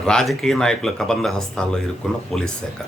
రాజకీయ నాయకుల కబంధ హస్తాల్లో ఇరుక్కున్న పోలీస్ శాఖ.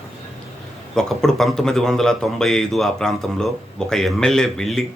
ఒకప్పుడు పంతొమ్మిది వందల తొంభై ఐదు ఆ ప్రాంతంలో ఒక ఎమ్మెల్యే వెళ్ళి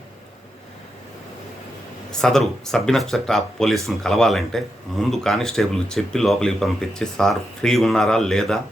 సదరు సబ్ ఇన్స్పెక్టర్ ఆఫ్ పోలీసుని కలవాలంటే ముందు కానిస్టేబుల్ చెప్పి లోపలికి పంపించి సార్ ఫ్రీ ఉన్నారా లేదా?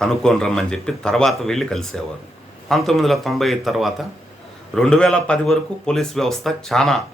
కనుక్కొని రమ్మని చెప్పి తర్వాత వెళ్ళి కలిసేవారు. పంతొమ్మిది వందల తొంభై ఐదు తర్వాత రెండు వేల పది వరకు పోలీస్ వ్యవస్థ చాలా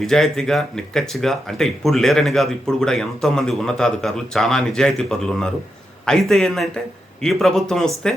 నిజాయితీగా నిక్కచ్చిగా అంటే ఇప్పుడు లేరని కాదు ఇప్పుడు కూడా ఎంతోమంది ఉన్నతాధికారులు చాలా నిజాయితీ పరులు ఉన్నారు. అయితే ఏంటంటే ఈ ప్రభుత్వం వస్తే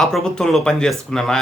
ఆ ప్రభుత్వంలో పనిచేసుకున్న నా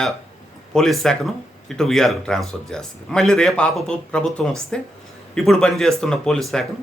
పోలీస్ శాఖను ఇటు వీఆర్కు ట్రాన్స్ఫర్ చేస్తుంది. మళ్ళీ రేపు ఆ ప్రభుత్వం వస్తే ఇప్పుడు పనిచేస్తున్న పోలీస్ శాఖను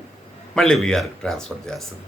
మళ్ళీ వీఆర్కి ట్రాన్స్ఫర్ చేస్తుంది.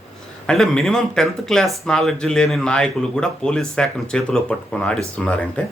అంటే మినిమం టెన్త్ క్లాస్ నాలెడ్జ్ లేని నాయకులు కూడా పోలీస్ శాఖను చేతిలో పట్టుకొని ఆడిస్తున్నారంటే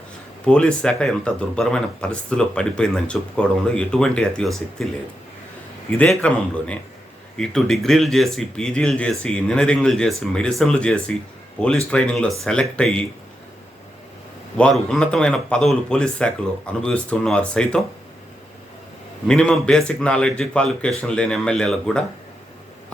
పోలీస్ శాఖ ఎంత దుర్భరమైన పరిస్థితిలో పడిపోయిందని చెప్పుకోవడంలో ఎటువంటి అతియోశక్తి లేదు. ఇదే క్రమంలోనే ఇటు డిగ్రీలు చేసి పీజీలు చేసి ఇంజనీరింగ్లు చేసి మెడిసిన్లు చేసి పోలీస్ ట్రైనింగ్లో సెలెక్ట్ అయ్యి వారు ఉన్నతమైన పదవులు పోలీస్ శాఖలో అనుభవిస్తున్న వారు సైతం మినిమం బేసిక్ నాలెడ్జ్ క్వాలిఫికేషన్ లేని ఎమ్మెల్యేలకు కూడా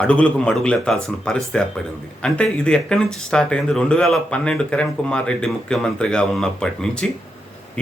అడుగులకు మడుగులు ఎత్తాల్సిన పరిస్థితి ఏర్పడింది. అంటే ఇది ఎక్కడి నుంచి స్టార్ట్ అయింది? రెండు వేల పన్నెండు కిరణ్ కుమార్ రెడ్డి ముఖ్యమంత్రిగా ఉన్నప్పటి నుంచి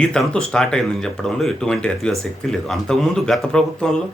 ఈ తంతు స్టార్ట్ అయిందని చెప్పడంలో ఎటువంటి అతిశక్తి లేదు. అంతకుముందు గత ప్రభుత్వంలో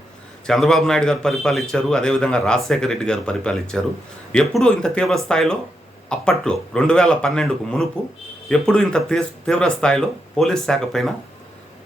చంద్రబాబు నాయుడు గారు పరిపాలించారు అదేవిధంగా రాజశేఖర రెడ్డి గారు పరిపాలించారు. ఎప్పుడూ ఇంత తీవ్ర స్థాయిలో అప్పట్లో రెండు వేల పన్నెండుకు మునుపు ఎప్పుడు ఇంత తీవ్ర స్థాయిలో పోలీస్ శాఖ పైన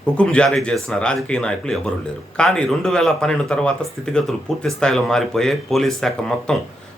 హుకుం జారీ చేసిన రాజకీయ నాయకులు ఎవరూ లేరు. కానీ రెండు వేల పన్నెండు తర్వాత స్థితిగతులు పూర్తి స్థాయిలో మారిపోయే పోలీస్ శాఖ మొత్తం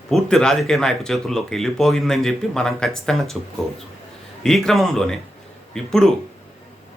పూర్తి రాజకీయ నాయకు చేతుల్లోకి వెళ్ళిపోయిందని చెప్పి మనం ఖచ్చితంగా చెప్పుకోవచ్చు. ఈ క్రమంలోనే ఇప్పుడు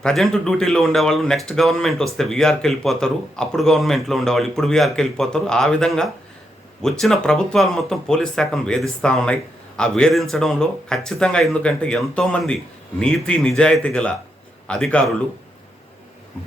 ప్రజెంట్ డ్యూటీలో ఉండేవాళ్ళు నెక్స్ట్ గవర్నమెంట్ వస్తే వీఆర్కి వెళ్ళిపోతారు. అప్పుడు గవర్నమెంట్లో ఉండేవాళ్ళు ఇప్పుడు వీఆర్కి వెళ్ళిపోతారు. ఆ విధంగా వచ్చిన ప్రభుత్వాలు మొత్తం పోలీస్ శాఖను వేధిస్తూ ఉన్నాయి. ఆ వేధించడంలో ఖచ్చితంగా ఎందుకంటే ఎంతోమంది నీతి నిజాయితీ గల అధికారులు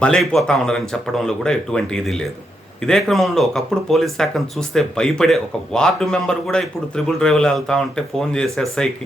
బలైపోతా ఉన్నారని చెప్పడంలో కూడా ఎటువంటి ఇది లేదు. ఇదే క్రమంలో ఒకప్పుడు పోలీస్ శాఖను చూస్తే భయపడే ఒక వార్డు మెంబర్ కూడా ఇప్పుడు త్రిబుల్ డ్రైవర్లు వెళ్తా ఉంటే ఫోన్ చేసి ఎస్ఐకి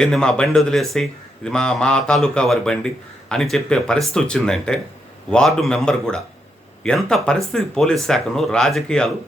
ఏంది మా బండి వదిలేసి ఇది మా మా తాలూకా వారి బండి అని చెప్పే పరిస్థితి వచ్చిందంటే వార్డు మెంబర్ కూడా ఎంత పరిస్థితి పోలీస్ శాఖను రాజకీయాలు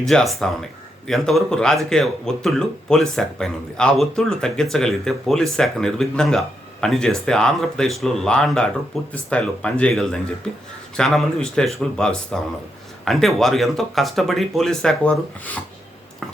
ఇది ఉన్నాయి. ఎంతవరకు రాజకీయ ఒత్తిళ్ళు పోలీస్ శాఖ పైన ఉంది. ఆ ఒత్తిళ్ళు తగ్గించగలిగితే పోలీస్ శాఖ నిర్విఘ్నంగా పనిచేస్తే ఆంధ్రప్రదేశ్లో లా అండ్ ఆర్డర్ పూర్తి స్థాయిలో పనిచేయగలదని చెప్పి చాలామంది విశ్లేషకులు భావిస్తూ ఉన్నారు. అంటే వారు ఎంతో కష్టపడి పోలీస్ శాఖ వారు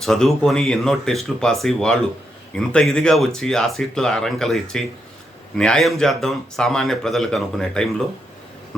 చదువుకొని ఎన్నో టెస్టులు పాస్ అయ్యి వాళ్ళు ఇంత ఇదిగా వచ్చి ఆ సీట్ల అరంకలు ఇచ్చి న్యాయం చేద్దాం సామాన్య ప్రజలకు అనుకునే టైంలో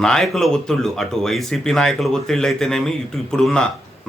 నాయకుల ఒత్తిళ్ళు అటు వైసీపీ నాయకుల ఒత్తిళ్ళు అయితేనేమి ఇటు ఇప్పుడున్న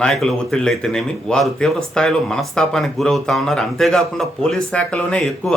నాయకుల ఒత్తిళ్ళు అయితేనేమి వారు తీవ్ర స్థాయిలో మనస్తాపానికి గురవుతా ఉన్నారు. అంతేకాకుండా పోలీస్ శాఖలోనే ఎక్కువ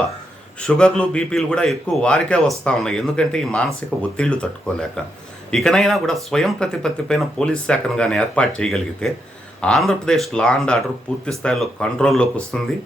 షుగర్లు బీపీలు కూడా ఎక్కువ వారికే వస్తూ ఉన్నాయి. ఎందుకంటే ఈ మానసిక ఒత్తిళ్ళు తట్టుకోలేక. ఇకనైనా కూడా స్వయం ప్రతిపత్తిపైన పోలీస్ శాఖను కానీ ఏర్పాటు చేయగలిగితే ఆంధ్రప్రదేశ్ లా అండ్ ఆర్డర్ పూర్తి స్థాయిలో కంట్రోల్లోకి వస్తుంది.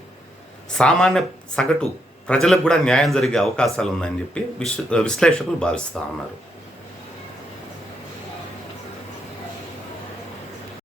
సామాన్య సగటు ప్రజలకు కూడా న్యాయం జరిగే అవకాశాలు ఉన్నాయని చెప్పి విశ్ విశ్లేషకులు భావిస్తూ ఉన్నారు.